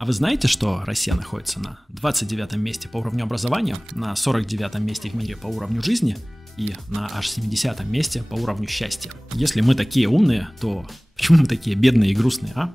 А вы знаете, что Россия находится на 29 месте по уровню образования, на 49 месте в мире по уровню жизни и на аж 70 месте по уровню счастья? Если мы такие умные, то почему мы такие бедные и грустные, а?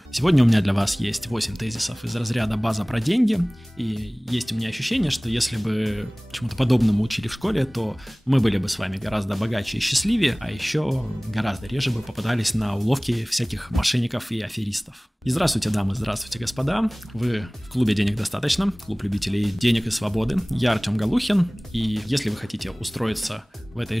Сегодня у меня для вас есть 8 тезисов из разряда база про деньги, и есть у меня ощущение, что если бы чему-то подобному учили в школе, то мы были бы с вами гораздо богаче и счастливее, а еще гораздо реже бы попадались на уловки всяких мошенников и аферистов. И здравствуйте, дамы, здравствуйте, господа. Вы в клубе «Денег достаточно», клуб любителей денег и свободы. Я Артем Галухин, и если вы хотите устроиться в этой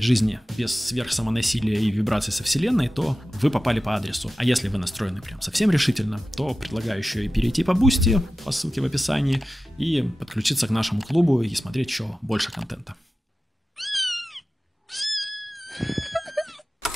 жизни без сверхсамонасилия и вибраций со вселенной, то вы попали по адресу. А если вы настроены прям совсем решительно, то предлагаю еще и перейти по Boosty, по ссылке в описании, и подключиться к нашему клубу и смотреть еще больше контента.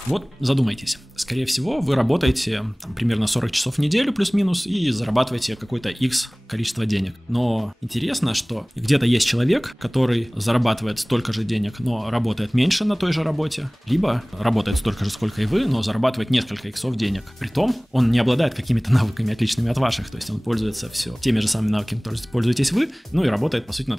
Вот задумайтесь. Скорее всего, вы работаете там, примерно 40 часов в неделю плюс-минус и зарабатываете какое-то X количество денег. Но интересно, что где-то есть человек, который зарабатывает столько же денег, но работает меньше на той же работе, либо работает столько же, сколько и вы, но зарабатывает несколько иксов денег. Притом, он не обладает какими-то навыками отличными от ваших, то есть он пользуется все теми же самыми навыками, которые пользуетесь вы, ну и работает, по сути, на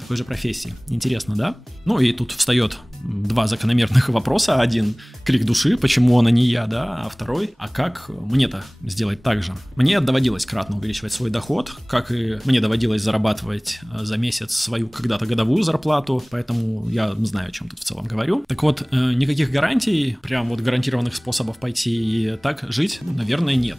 такой же профессии. Интересно, да? Ну и тут встает два закономерных вопроса. Один — клик души, почему он, а не я, да? А второй, а как мне-то сделать так же? Мне доводилось кратно увеличивать свой доход, как и мне доводилось зарабатывать э, за месяц свою когда-то годовую зарплату, поэтому я знаю, о чем тут в целом говорю. Так вот, э, никаких гарантий, прям вот гарантированных способов пойти и так жить, наверное, нет.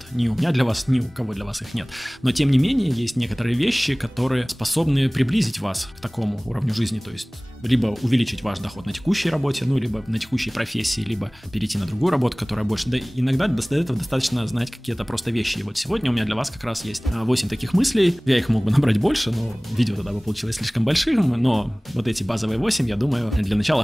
Ни у меня для вас, ни у кого для вас их нет. Но, тем не менее, есть некоторые вещи, которые способны приблизить вас к такому уровню жизни, то есть либо увеличить ваш доход на текущей работе, ну, либо на текущей профессии, либо перейти на другую работу, которая больше. Да иногда до этого достаточно знать какие-то просто вещи. И вот сегодня у меня для вас как раз есть 8 а, таких мыслей. Я их мог бы набрать больше, но видео тогда бы получилось слишком большим, но вот эти базовые 8, я думаю, для начала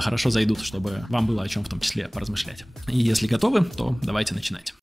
хорошо зайдут, чтобы вам было о чем в том числе поразмышлять. И если готовы, то давайте начинать.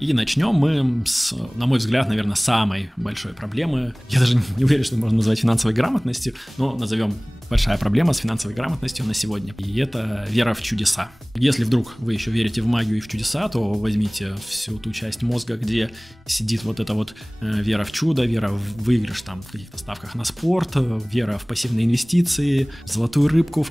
И начнем мы с, на мой взгляд, наверное, самой большой проблемы. Я даже не уверен, что можно назвать финансовой грамотностью, но назовем большая проблема с финансовой грамотностью на сегодня. И это вера в чудеса. Если вдруг вы еще верите в магию и в чудеса, то возьмите всю ту часть мозга, где сидит вот эта вот э, вера в чудо, вера в выигрыш там в каких-то ставках на спорт, вера в пассивные инвестиции, в золотую рыбку, в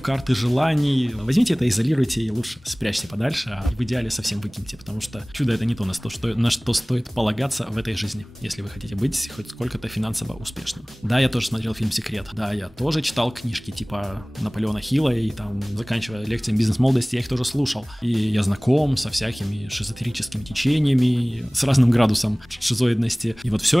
карты желаний. Возьмите это, изолируйте и лучше спрячьте подальше, а в идеале совсем выкиньте, потому что чудо это не то, на что, на что стоит полагаться в этой жизни, если вы хотите быть хоть сколько-то финансово успешным. Да, я тоже смотрел фильм «Секрет», да, я тоже читал книжки типа Наполеона Хилла и там заканчивая лекциями бизнес-молодости, я их тоже слушал. И я знаком со всякими шизотерическими течениями, с разным градусом шизоидности. И вот все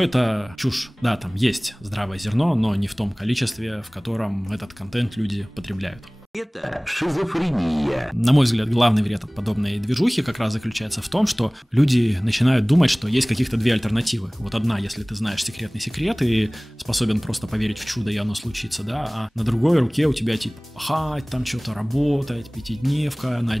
это чушь. Да, там есть здравое зерно, но не в том количестве, в котором этот контент люди потребляют. Это шизофрения. На мой взгляд, главный вред от подобной движухи как раз заключается в том, что люди начинают думать, что есть каких-то две альтернативы. Вот одна, если ты знаешь секретный секрет и способен просто поверить в чудо, и оно случится, да, а на другой руке у тебя типа пахать, там что-то работать, пятидневка, на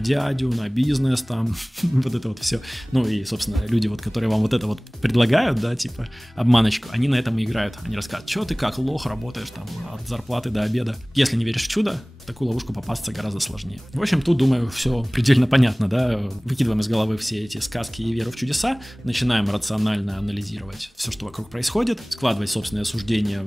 дядю, на бизнес, там, вот это вот все. Ну и, собственно, люди, вот, которые вам вот это вот предлагают, да, типа обманочку, они на этом и играют. Они рассказывают, что ты как лох работаешь там от зарплаты до обеда. Если не веришь в чудо, такую ловушку попасться гораздо сложнее. В общем, тут, думаю, все предельно понятно, да, выкидываем из головы все эти сказки и веру в чудеса, начинаем рационально анализировать все, что вокруг происходит, складывать собственное суждение,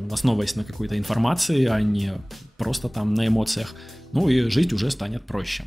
основываясь на какой-то информации, а не просто там на эмоциях, ну и жить уже станет проще.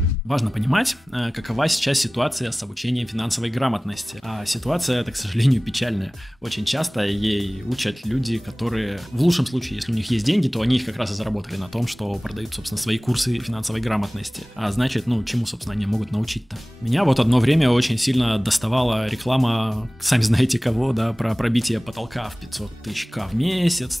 Важно понимать, э, какова сейчас ситуация с обучением финансовой грамотности. А ситуация это, к сожалению, печальная. Очень часто ей учат люди, которые, в лучшем случае, если у них есть деньги, то они их как раз и заработали на том, что продают, собственно, свои курсы финансовой грамотности. А значит, ну, чему, собственно, они могут научить-то? Меня вот одно время очень сильно доставала реклама, сами знаете кого, да, про пробитие потолка в 500 тысяч к в месяц,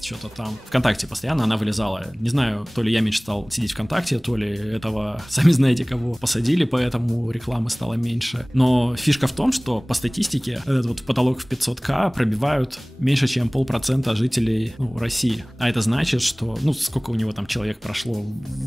что-то там. Вконтакте постоянно она вылезала. Не знаю, то ли я меньше стал сидеть ВКонтакте, то ли этого, сами знаете кого, посадили, поэтому рекламы стало меньше. Но фишка в том, что по статистике этот вот потолок в 500к пробивают меньше, чем полпроцента жителей ну, России. А это значит, что, ну, сколько у него там человек прошло,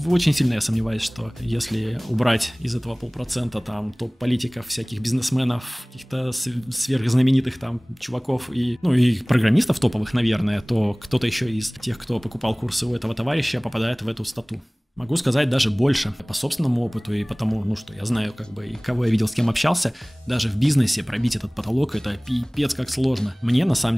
очень сильно я сомневаюсь, что если убрать из этого полпроцента там топ-политиков, всяких бизнесменов, каких-то сверхзнаменитых там чуваков и, ну, и программистов топовых, наверное, то кто-то еще из тех, кто покупал курсы у этого товарища, попадает в эту стату. Могу сказать даже больше по собственному опыту и потому, ну что я знаю, как бы, и кого я видел, с кем общался, даже в бизнесе пробить этот потолок, это пипец как сложно. Мне на самом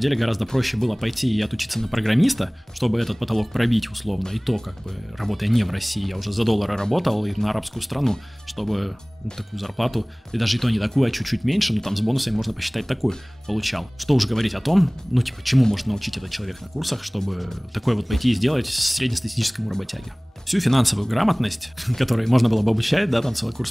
деле гораздо проще было пойти и отучиться на программиста, чтобы этот потолок пробить условно, и то, как бы, работая не в России, я уже за доллары работал и на арабскую страну, чтобы ну, такую зарплату, и даже и то не такую, а чуть-чуть меньше, ну там с бонусами можно посчитать такую, получал. Что уж говорить о том, ну типа, чему может научить этот человек на курсах, чтобы такое вот пойти и сделать среднестатистическому работяге всю финансовую грамотность, которой можно было бы обучать, да, там целый курс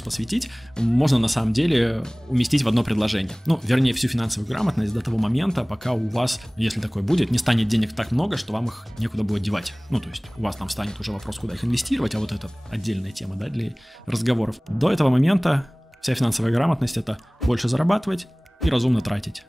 посвятить, можно на самом деле уместить в одно предложение. Ну, вернее, всю финансовую грамотность до того момента, пока у вас, если такое будет, не станет денег так много, что вам их некуда будет девать. Ну, то есть у вас там станет уже вопрос, куда их инвестировать, а вот это отдельная тема, да, для разговоров. До этого момента вся финансовая грамотность это больше зарабатывать и разумно тратить.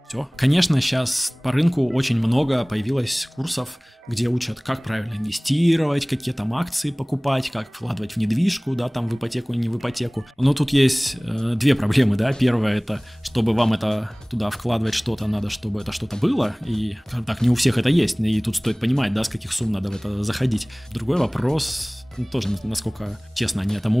Все. Конечно, сейчас по рынку очень много появилось курсов, где учат, как правильно инвестировать, какие там акции покупать, как вкладывать в недвижку, да, там в ипотеку и не в ипотеку. Но тут есть э, две проблемы, да. Первая это, чтобы вам это туда вкладывать что-то, надо, чтобы это что-то было. И так не у всех это есть. И тут стоит понимать, да, с каких сумм надо в это заходить. Другой вопрос, тоже насколько честно они этому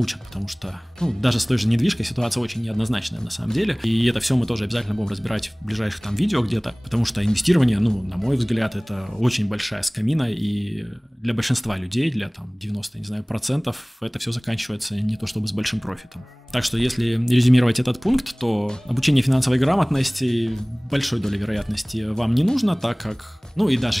учат, потому что ну, даже с той же недвижкой ситуация очень неоднозначная на самом деле. И это все мы тоже обязательно будем разбирать в ближайших там видео где-то, потому что инвестирование, ну, на мой взгляд, это очень большая скамина, и для большинства людей, для там 90, не знаю, процентов, это все заканчивается не то чтобы с большим профитом. Так что если резюмировать этот пункт, то обучение финансовой грамотности большой долей вероятности вам не нужно, так как, ну и даже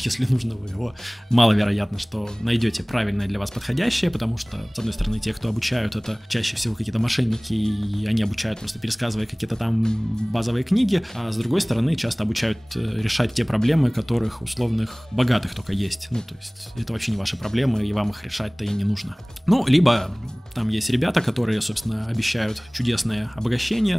если нужно, вы его маловероятно, что найдете правильное для вас подходящее, потому что, с одной стороны, те, кто обучают, это чаще всего какие-то мошенники, и они обучают просто пересказывая какие-то там базовые книги, а с другой стороны, часто обучают э, решать те проблемы, которых условных богатых только есть. Ну, то есть это вообще не ваши проблемы, и вам их решать-то и не нужно. Ну, либо там есть ребята, которые, собственно, обещают чудесное обогащение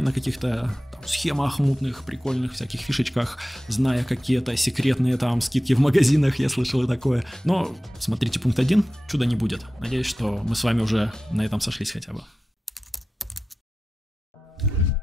на каких-то схемах мутных, прикольных всяких фишечках, зная какие-то секретные там скидки в магазинах, я слышал и такое. Но смотрите пункт 1, чуда не будет. Надеюсь, что мы с вами уже на этом сошлись хотя бы.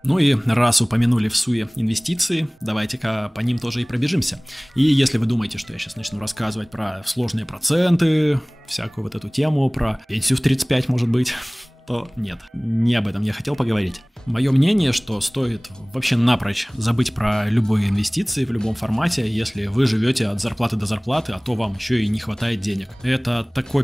Ну и раз упомянули в СУЕ инвестиции, давайте-ка по ним тоже и пробежимся. И если вы думаете, что я сейчас начну рассказывать про сложные проценты, всякую вот эту тему, про пенсию в 35, может быть, то нет, не об этом я хотел поговорить. Мое мнение, что стоит вообще напрочь забыть про любые инвестиции в любом формате, если вы живете от зарплаты до зарплаты, а то вам еще и не хватает денег. Это такой,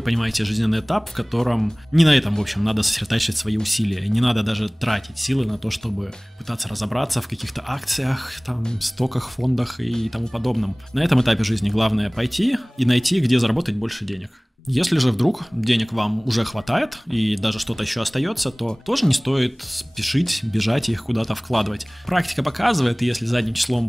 понимаете, жизненный этап, в котором не на этом, в общем, надо сосредотачивать свои усилия. Не надо даже тратить силы на то, чтобы пытаться разобраться в каких-то акциях, там, стоках, фондах и тому подобном. На этом этапе жизни главное пойти и найти, где заработать больше денег. Если же вдруг денег вам уже хватает и даже что-то еще остается, то тоже не стоит спешить, бежать и их куда-то вкладывать. Практика показывает, если задним числом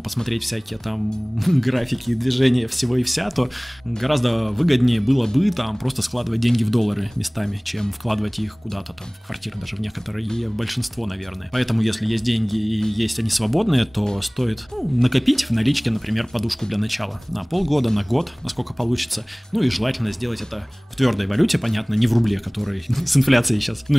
посмотреть всякие там графики и движения всего и вся, то гораздо выгоднее было бы там просто складывать деньги в доллары местами, чем вкладывать их куда-то там в квартиры, даже в некоторые, в большинство, наверное. Поэтому если есть деньги и есть они свободные, то стоит ну, накопить в наличке, например, подушку для начала на полгода, на год, насколько получится. Ну и желательно сделать это в твердой валюте, понятно, не в рубле, который с инфляцией сейчас, ну,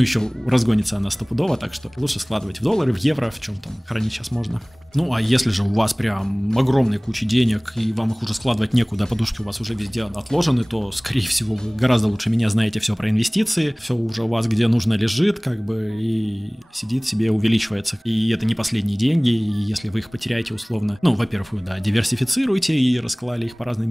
еще разгонится она стопудово, так что лучше складывать в доллары, в евро, в чем там хранить сейчас можно. Ну, а если же у вас прям огромные кучи денег, и вам их уже складывать некуда, подушки у вас уже везде отложены, то, скорее всего, вы гораздо лучше меня знаете все про инвестиции, все уже у вас где нужно лежит, как бы, и сидит себе, увеличивается. И это не последние деньги, и если вы их потеряете условно, ну, во-первых, вы, да, диверсифицируете и расклали их по разным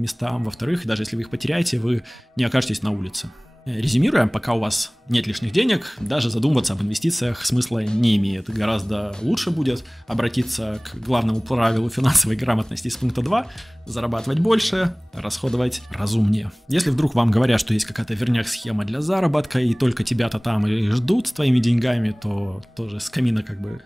местам, во-вторых, даже если вы их потеряете, вы не окажетесь окажетесь на улице. Резюмируя, пока у вас нет лишних денег, даже задумываться об инвестициях смысла не имеет. Гораздо лучше будет обратиться к главному правилу финансовой грамотности из пункта 2 – зарабатывать больше, расходовать разумнее. Если вдруг вам говорят, что есть какая-то верняк-схема для заработка, и только тебя-то там и ждут с твоими деньгами, то тоже с камина как бы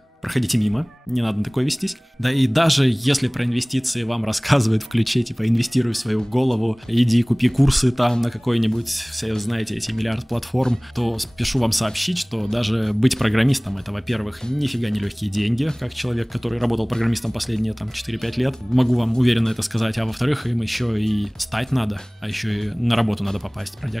проходите мимо, не надо на такое вестись. Да и даже если про инвестиции вам рассказывают в ключе, типа, инвестируй в свою голову, иди купи курсы там на какой-нибудь, все знаете, эти миллиард платформ, то спешу вам сообщить, что даже быть программистом это, во-первых, нифига не легкие деньги, как человек, который работал программистом последние там 4-5 лет, могу вам уверенно это сказать, а во-вторых, им еще и стать надо, а еще и на работу надо попасть, пройдя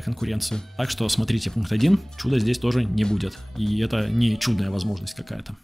конкуренцию. Так что смотрите пункт 1, чуда здесь тоже не будет, и это не чудная возможность какая-то.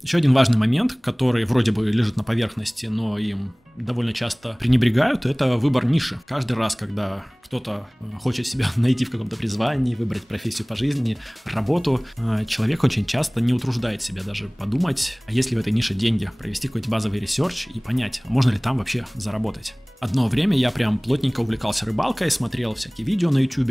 Еще один важный момент, который вроде бы лежит на поверхности, но им довольно часто пренебрегают, это выбор ниши. Каждый раз, когда кто-то э, хочет себя найти в каком-то призвании, выбрать профессию по жизни, работу, э, человек очень часто не утруждает себя даже подумать, а есть ли в этой нише деньги, провести какой-то базовый research и понять, можно ли там вообще заработать. Одно время я прям плотненько увлекался рыбалкой, смотрел всякие видео на YouTube,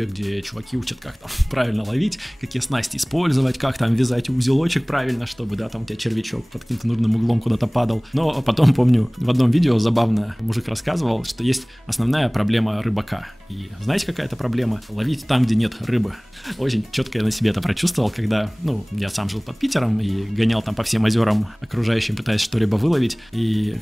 где чуваки учат, как там правильно ловить, какие снасти использовать, как там вязать узелочек правильно, чтобы, да, там у тебя червячок под каким-то нужным углом куда-то падал. Но потом, помню, в одном видео забавно мужик рассказывал, что есть основная проблема рыбака. И знаете, какая это проблема? Ловить там, где нет рыбы. Очень четко я на себе это прочувствовал, когда, ну, я сам жил под Питером и гонял там по всем озерам окружающим, пытаясь что-либо выловить. И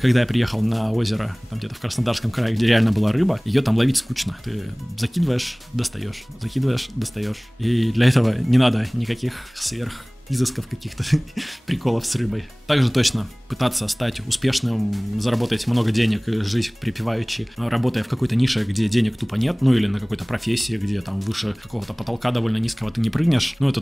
когда я приехал на озеро, там где-то в Краснодарском крае, где реально была рыба, ее там ловить скучно. Ты закидываешь, достаешь, закидываешь, достаешь. И для этого не надо никаких сверх изысков каких-то приколов с рыбой. Также точно пытаться стать успешным, заработать много денег и жить припеваючи, работая в какой-то нише, где денег тупо нет, ну или на какой-то профессии, где там выше какого-то потолка довольно низкого ты не прыгнешь, ну это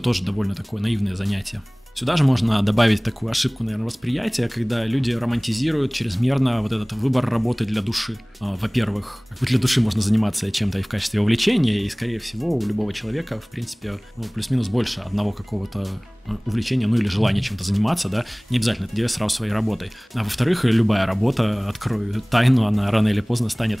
тоже довольно такое наивное занятие. Сюда же можно добавить такую ошибку, наверное, восприятия, когда люди романтизируют чрезмерно вот этот выбор работы для души. А, во-первых, для души можно заниматься чем-то и в качестве увлечения, и, скорее всего, у любого человека, в принципе, ну, плюс-минус больше одного какого-то а, увлечения, ну или желания чем-то заниматься, да, не обязательно это делать сразу своей работой. А во-вторых, любая работа, открою тайну, она рано или поздно станет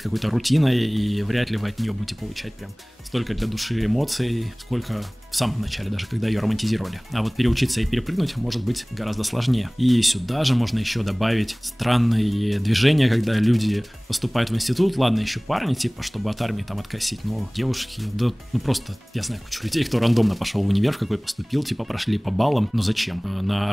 какой-то рутиной, и вряд ли вы от нее будете получать прям столько для души эмоций, сколько самом начале, даже когда ее романтизировали. А вот переучиться и перепрыгнуть может быть гораздо сложнее. И сюда же можно еще добавить странные движения, когда люди поступают в институт, ладно, еще парни, типа, чтобы от армии там откосить, но девушки, да, ну просто, я знаю кучу людей, кто рандомно пошел в универ, в какой поступил, типа, прошли по баллам, но зачем? Э, на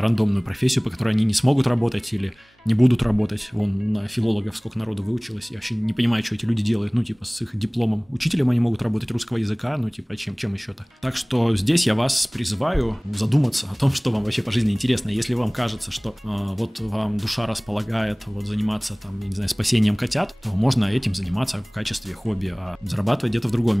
рандомную профессию, по которой они не смогут работать или не будут работать. Вон на филологов сколько народу выучилось, я вообще не понимаю, что эти люди делают, ну, типа, с их дипломом. Учителем они могут работать русского языка, ну, типа, чем, чем еще-то. Так что здесь я вас призываю задуматься о том, что вам вообще по жизни интересно. Если вам кажется, что э, вот вам душа располагает вот заниматься там, я не знаю, спасением котят, то можно этим заниматься в качестве хобби, а зарабатывать где-то в другом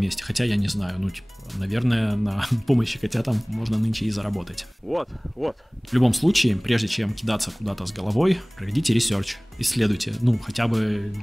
месте. Хотя я не знаю, ну, типа, наверное, на помощи котятам можно нынче и заработать. Вот, вот. В любом случае, прежде чем кидаться куда-то с головой, проведите research, исследуйте, ну, хотя бы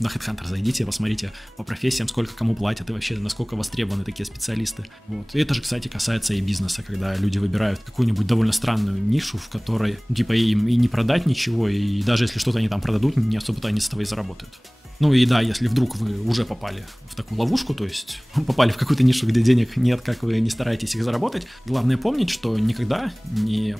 на HeadHunter зайдите, посмотрите по профессиям, сколько кому платят и вообще насколько востребованы такие специалисты. Вот. И это же, кстати, касается и бизнеса, когда люди выбирают какую-нибудь довольно странную нишу, в которой, ну, типа, им и не продать ничего, и даже если что-то они там продадут, не особо-то они с этого и заработают. Ну и да, если вдруг вы уже попали в такую ловушку, то есть попали в какую-то нишу, где денег нет, как вы не стараетесь их заработать, главное помнить, что никогда не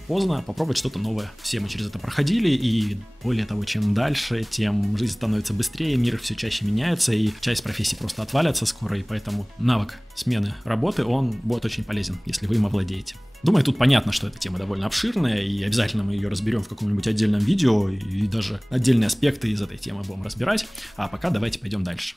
поздно попробовать что-то новое. Все мы через это проходили, и более того, чем дальше, тем жизнь становится быстрее, мир все чаще меняется, и часть профессий просто отвалятся скоро, и поэтому навык смены работы, он будет очень полезен, если вы им овладеете. Думаю, тут понятно, что эта тема довольно обширная, и обязательно мы ее разберем в каком-нибудь отдельном видео, и даже отдельные аспекты из этой темы будем разбирать. А пока давайте пойдем дальше.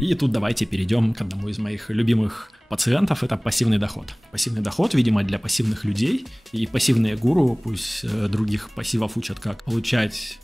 И тут давайте перейдем к одному из моих любимых пациентов, это пассивный доход. Пассивный доход, видимо, для пассивных людей, и пассивные гуру, пусть э, других пассивов учат, как получать,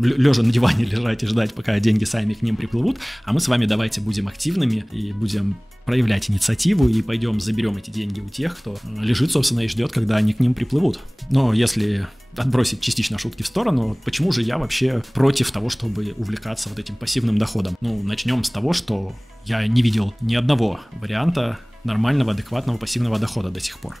лежа на диване лежать и ждать, пока деньги сами к ним приплывут, а мы с вами давайте будем активными и будем проявлять инициативу и пойдем заберем эти деньги у тех, кто лежит, собственно, и ждет, когда они к ним приплывут. Но если отбросить частично шутки в сторону, почему же я вообще против того, чтобы увлекаться вот этим пассивным доходом? Ну, начнем с того, что я не видел ни одного варианта нормального, адекватного пассивного дохода до сих пор.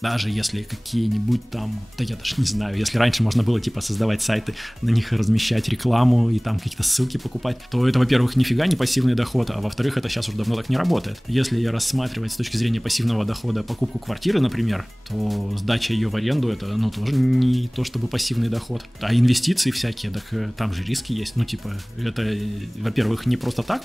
Даже если какие-нибудь там, да я даже не знаю, если раньше можно было типа создавать сайты, на них размещать рекламу и там какие-то ссылки покупать, то это, во-первых, нифига не пассивный доход, а во-вторых, это сейчас уже давно так не работает. Если рассматривать с точки зрения пассивного дохода покупку квартиры, например, то сдача ее в аренду это, ну, тоже не то чтобы пассивный доход. А инвестиции всякие, так э, там же риски есть. Ну, типа, это, э, во-первых, не просто так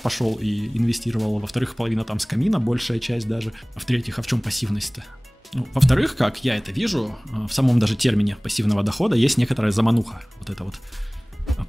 пошел и инвестировал, а во-вторых, половина там с камина, большая часть даже, а в-третьих, а в чем пассивность-то? Ну, во-вторых, как я это вижу, э, в самом даже термине пассивного дохода есть некоторая замануха. Вот это вот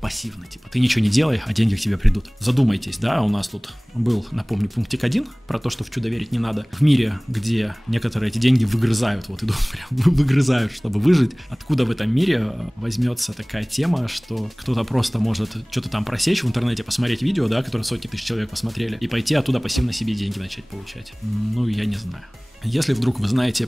пассивно, типа ты ничего не делай, а деньги к тебе придут. Задумайтесь, да, у нас тут был, напомню, пунктик один про то, что в чудо верить не надо. В мире, где некоторые эти деньги выгрызают, вот иду прям выгрызают, чтобы выжить, откуда в этом мире возьмется такая тема, что кто-то просто может что-то там просечь в интернете, посмотреть видео, да, которое сотни тысяч человек посмотрели, и пойти оттуда пассивно себе деньги начать получать. Ну, я не знаю. Если вдруг вы знаете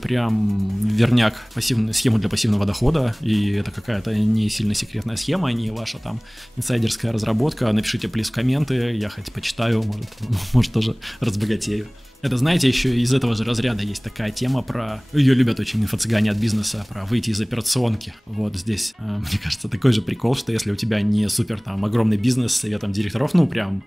прям верняк пассивную схему для пассивного дохода, и это какая-то не сильно секретная схема, не ваша там инсайдерская разработка, напишите в комменты, я хоть почитаю, может, может тоже разбогатею. Это, знаете, еще из этого же разряда есть такая тема про... Ее любят очень инфо-цыгане от бизнеса, про выйти из операционки. Вот здесь, э, мне кажется, такой же прикол, что если у тебя не супер там огромный бизнес с советом директоров, ну прям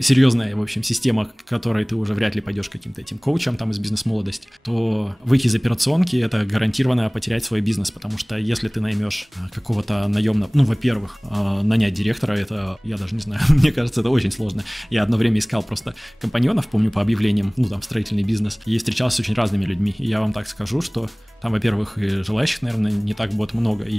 серьезная, в общем, система, к которой ты уже вряд ли пойдешь каким-то этим коучем там из бизнес-молодости, то выйти из операционки это гарантированно потерять свой бизнес, потому что если ты наймешь э, какого-то наемного, ну, во-первых, э, нанять директора, это, я даже не знаю, мне кажется, это очень сложно. Я одно время искал просто компаньонов, помню, по объявлениям, ну, там, строить строительный бизнес, и встречался с очень разными людьми. И я вам так скажу, что там, во-первых, и желающих, наверное, не так будет много, и,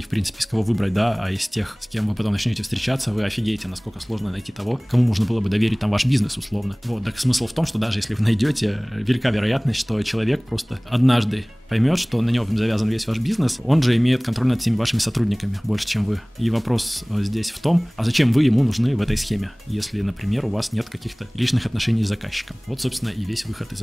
в принципе, с кого выбрать, да, а из тех, с кем вы потом начнете встречаться, вы офигеете, насколько сложно найти того, кому можно было бы доверить там ваш бизнес, условно. Вот, так смысл в том, что даже если вы найдете, велика вероятность, что человек просто однажды поймет, что на нем завязан весь ваш бизнес, он же имеет контроль над всеми вашими сотрудниками больше, чем вы. И вопрос э, здесь в том, а зачем вы ему нужны в этой схеме, если, например, у вас нет каких-то личных отношений с заказчиком. Вот, собственно, и весь выход из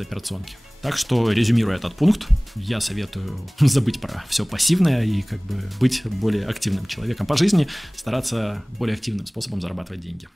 операционки. Так что, резюмируя этот пункт, я советую забыть про все пассивное и как бы быть более активным человеком по жизни, стараться более активным способом зарабатывать деньги.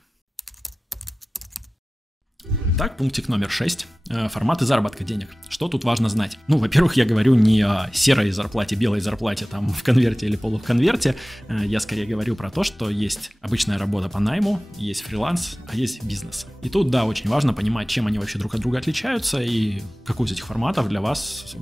Так, пунктик номер 6. Э, форматы заработка денег. Что тут важно знать? Ну, во-первых, я говорю не о серой зарплате, белой зарплате там в конверте или полуконверте. Э, я скорее говорю про то, что есть обычная работа по найму, есть фриланс, а есть бизнес. И тут, да, очень важно понимать, чем они вообще друг от друга отличаются и какой из этих форматов для вас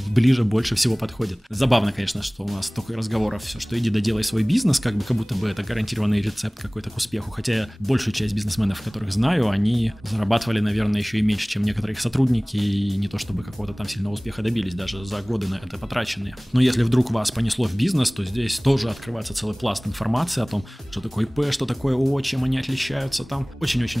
ближе больше всего подходит. Забавно, конечно, что у нас столько разговоров, все, что иди доделай свой бизнес, как бы как будто бы это гарантированный рецепт какой-то к успеху. Хотя большую часть бизнесменов, которых знаю, они зарабатывали наверное, еще и меньше, чем некоторые их сотрудники, не то чтобы какого-то там сильного успеха добились, даже за годы на это потраченные. Но если вдруг вас понесло в бизнес, то здесь тоже открывается целый пласт информации о том, что такое ИП, что такое ООО, чем они отличаются там. Очень-очень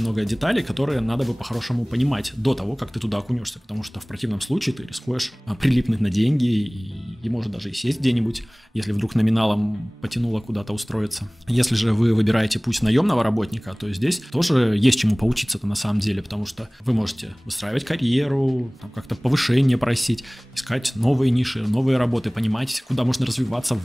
много деталей, которые надо бы по-хорошему понимать до того, как ты туда окунешься, потому что в противном случае ты рискуешь а, прилипнуть на деньги и, и может даже и сесть где-нибудь, если вдруг номиналом потянуло куда-то устроиться. Если же вы выбираете путь наемного работника, то здесь тоже есть чему поучиться-то на самом деле, потому что вы можете выстраивать карьеру, там, как-то повышение просить, искать новые ниши, новые работы, понимать, куда можно развиваться в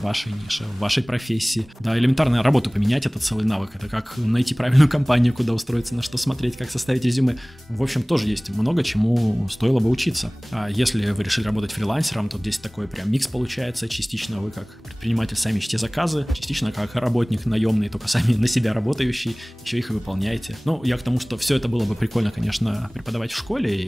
вашей нише, в вашей профессии. Да, элементарная работа поменять это целый навык. Это как найти правильную компанию, куда устроиться, на что смотреть, как составить резюме. В общем, тоже есть много чему стоило бы учиться. А если вы решили работать фрилансером, то здесь такой прям микс получается. Частично вы как предприниматель сами ищете заказы, частично как работник наемный, только сами на себя работающий, еще их и выполняете. Ну, я к тому, что все это было бы прикольно, конечно, преподавать в школе,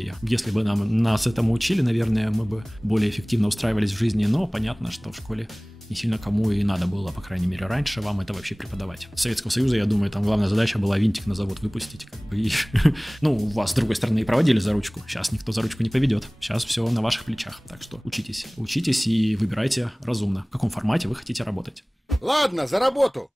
и если бы нам, нас этому учили, наверное, мы бы более эффективно устраивались в жизни, но понятно, что в школе не сильно кому и надо было, по крайней мере, раньше вам это вообще преподавать. Советского Союза, я думаю, там главная задача была винтик на завод выпустить. Как бы, и, ну, вас, с другой стороны, и проводили за ручку. Сейчас никто за ручку не поведет. Сейчас все на ваших плечах. Так что учитесь. Учитесь и выбирайте разумно, в каком формате вы хотите работать. Ладно, за работу!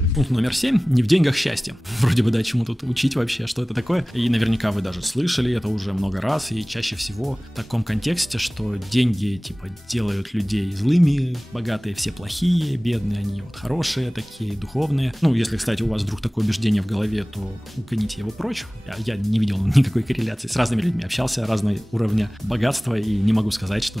Пункт номер семь. Не в деньгах счастье. Вроде бы, да, чему тут учить вообще, что это такое. И наверняка вы даже слышали это уже много раз, и чаще всего в таком контексте, что деньги, типа, делают людей злыми, богатые все плохие, бедные они вот хорошие такие, духовные. Ну, если, кстати, у вас вдруг такое убеждение в голове, то угоните его прочь. Я, я не видел никакой корреляции. С разными людьми общался, разные уровня богатства, и не могу сказать, что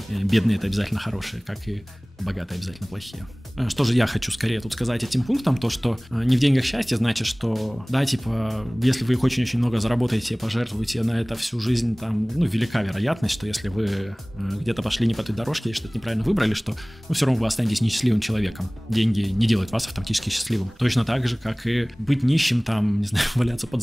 э, бедные это обязательно хорошие, как и богатые обязательно плохие. Э, что же я хочу скорее тут сказать этим пунктом, то что э, не в деньгах счастье значит, что, да, типа, если вы их очень-очень много заработаете, пожертвуете на это всю жизнь, там, ну, велика вероятность, что если вы э, где-то пошли не по той дорожке и что-то неправильно выбрали, что, ну, все равно вы останетесь несчастливым человеком. Деньги не делают вас автоматически счастливым. Точно так же, как и быть нищим, там, не знаю, валяться под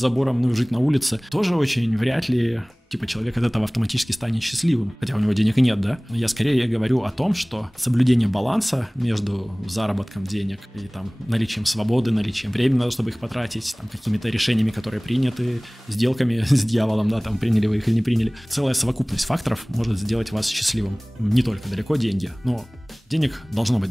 забором, ну, жить на улице, тоже очень вряд ли типа человек от этого автоматически станет счастливым, хотя у него денег и нет, да? Я скорее говорю о том, что соблюдение баланса между заработком денег и там наличием свободы, наличием времени, чтобы их потратить, там какими-то решениями, которые приняты, сделками с дьяволом, да, там приняли вы их или не приняли. Целая совокупность факторов может сделать вас счастливым. Не только далеко деньги, но денег должно быть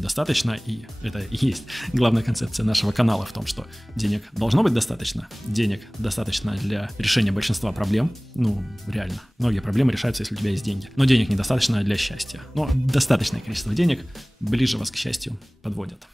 достаточно, и это и есть главная концепция нашего канала в том, что денег должно быть достаточно, денег достаточно для решения большинства проблем, ну, реально. Многие проблемы решаются, если у тебя есть деньги. Но денег недостаточно для счастья. Но достаточное количество денег ближе вас к счастью подводят.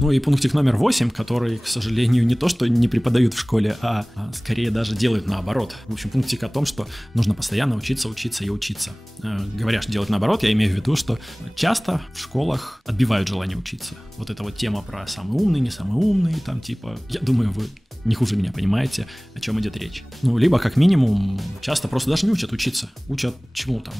Ну и пунктик номер 8, который, к сожалению, не то, что не преподают в школе, а, а скорее даже делают наоборот. В общем, пунктик о том, что нужно постоянно учиться, учиться и учиться. Э, говоря, что делать наоборот, я имею в виду, что часто в школах отбивают желание учиться. Вот эта вот тема про самый умный, не самый умный, там типа, я думаю, вы не хуже меня понимаете, о чем идет речь. Ну, либо, как минимум, часто просто даже не учат учиться. Учат чему там?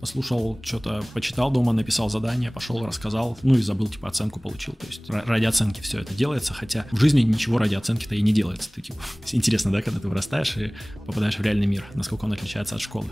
Послушал, что-то почитал дома, написал задание, пошел, рассказал, ну и забыл, типа, оценку получил. То есть ради оценки все это делается, хотя в жизни ничего ради оценки-то и не делается. Ты, типа, интересно, да, когда ты вырастаешь и попадаешь в реальный мир, насколько он отличается от школы.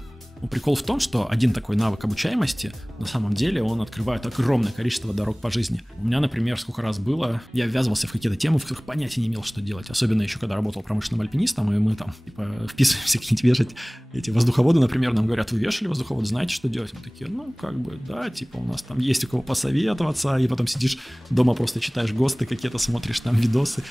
Прикол в том, что один такой навык обучаемости, на самом деле, он открывает огромное количество дорог по жизни. У меня, например, сколько раз было, я ввязывался в какие-то темы, в которых понятия не имел, что делать. Особенно еще, когда работал промышленным альпинистом, и мы там, типа, вписываемся какие-нибудь вешать эти воздуховоды, например, нам говорят, вы вешали воздуховод, знаете, что делать? Мы такие, ну, как бы, да, типа, у нас там есть у кого посоветоваться, и потом сидишь дома, просто читаешь ГОСТы какие-то, смотришь там видосы,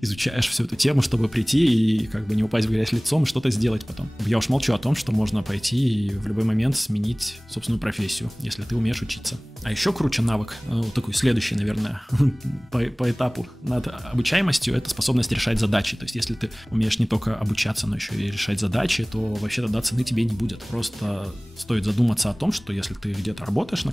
изучаешь всю эту тему, чтобы прийти и как бы не упасть в грязь лицом и что-то сделать потом. Я уж молчу о том, что можно пойти и в любой момент сменить собственную профессию, если ты умеешь учиться. А еще круче навык, ну, такой следующий, наверное, по, по этапу над обучаемостью, это способность решать задачи. То есть, если ты умеешь не только обучаться, но еще и решать задачи, то вообще тогда цены тебе не будет. Просто стоит задуматься о том, что если ты где-то работаешь на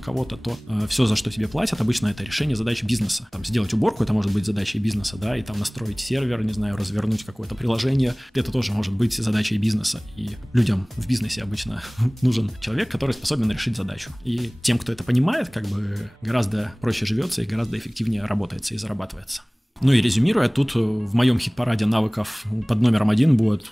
кого-то, то э, все, за что тебе платят, обычно это решение задач бизнеса. Там сделать уборку, это может быть задачей бизнеса, да, и там настроить сервер, не знаю, развернуть какое-то приложение, это тоже может быть задачей бизнеса. И людям в бизнесе обычно нужен человек, который способен решить задачу. И тем, кто это понимает, как бы гораздо проще живется и гораздо эффективнее работается и зарабатывается. Ну и резюмируя, тут э, в моем хит-параде навыков под номером один будет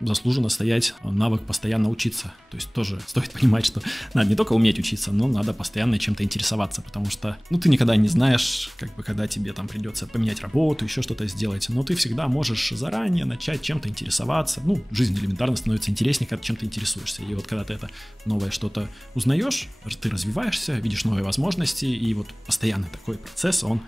заслуженно стоять навык постоянно учиться. То есть тоже стоит понимать, что надо не только уметь учиться, но надо постоянно чем-то интересоваться, потому что, ну, ты никогда не знаешь, как бы, когда тебе там придется поменять работу, еще что-то сделать, но ты всегда можешь заранее начать чем-то интересоваться. Ну, жизнь элементарно становится интереснее, когда чем-то интересуешься. И вот когда ты это новое что-то узнаешь, ты развиваешься, видишь новые возможности, и вот постоянный такой процесс, он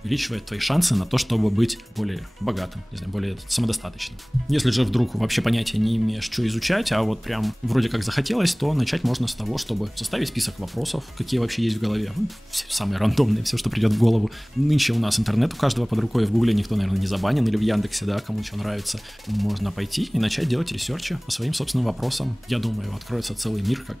увеличивает твои шансы на то, чтобы быть более богатым, не знаю, более самодостаточным. Если же вдруг вообще понятия не имеешь, что изучать, а вот прям вроде как захотелось, то начать можно с того, чтобы составить список вопросов, какие вообще есть в голове. Ну, все самые рандомные, все, что придет в голову. Нынче у нас интернет у каждого под рукой, в Гугле никто, наверное, не забанен, или в Яндексе, да, кому что нравится. Можно пойти и начать делать ресерчи по своим собственным вопросам. Я думаю, откроется целый мир как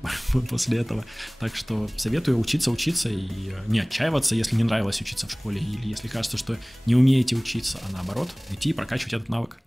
бы после этого. Так что советую учиться, учиться и не отчаиваться, если не нравилось учиться в школе, или если кажется, что не умеете учиться, а наоборот, идти и прокачивать этот навык.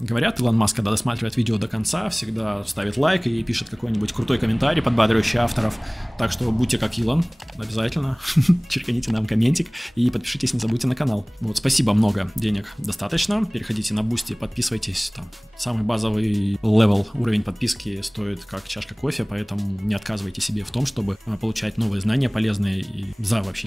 Говорят, Илон Маск, когда досматривает видео до конца, всегда ставит лайк и пишет какой-нибудь крутой комментарий, подбадривающий авторов. Так что будьте как Илон, обязательно черканите нам комментик и подпишитесь, не забудьте на канал. Вот, спасибо много, денег достаточно. Переходите на Boosty, подписывайтесь. Там самый базовый level, уровень подписки стоит как чашка кофе, поэтому не отказывайте себе в том, чтобы а, получать новые знания полезные и за вообще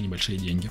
небольшие деньги.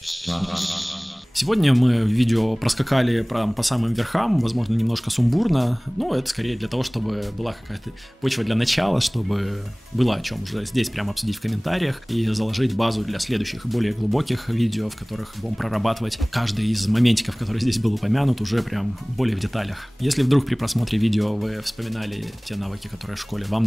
Спас. Сегодня мы в видео проскакали по, по самым верхам, возможно, немножко сумбурно, но это скорее для того, чтобы была какая-то почва для начала, чтобы было о чем уже здесь прямо обсудить в комментариях и заложить базу для следующих, более глубоких видео, в которых будем прорабатывать каждый из моментиков, который здесь был упомянут, уже прям более в деталях. Если вдруг при просмотре видео вы вспоминали те навыки, которые в школе вам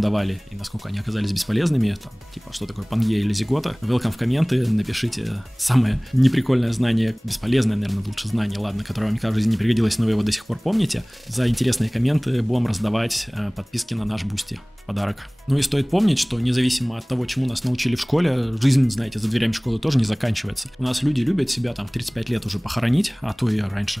давали, и насколько они оказались бесполезными, там, типа, что такое Пангея или зигота, welcome в комменты, напишите самое неприкольное знание, бесполезное, наверное, лучше знание, ладно, которое вам никогда в жизни не пригодилось, но вы его до сих пор помните. За интересные комменты будем раздавать э, подписки на наш Boosty подарок. Ну и стоит помнить, что независимо от того, чему нас научили в школе, жизнь, знаете, за дверями школы тоже не заканчивается. У нас люди любят себя там в 35 лет уже похоронить, а то и раньше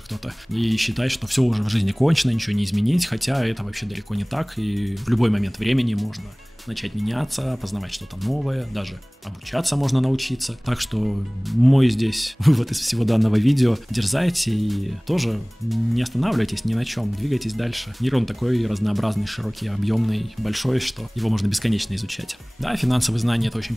кто-то, и считать, что все уже в жизни кончено, ничего не изменить, хотя это вообще далеко не так, и в любой момент времени можно начать меняться, познавать что-то новое, даже обучаться можно научиться. Так что мой здесь вывод из всего данного видео, дерзайте и тоже не останавливайтесь ни на чем, двигайтесь дальше. Мир он такой разнообразный, широкий, объемный, большой, что его можно бесконечно изучать. Да, финансовые знания это очень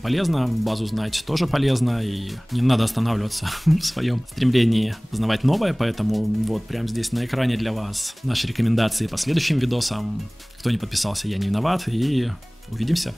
полезно, базу знать тоже полезно, и не надо останавливаться в своем стремлении познавать новое, поэтому вот прямо здесь на экране для вас наши рекомендации по следующим видосам. Кто не подписался, я не виноват, и Увидимся.